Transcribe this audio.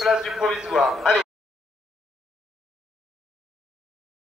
place du provisoire. Allez.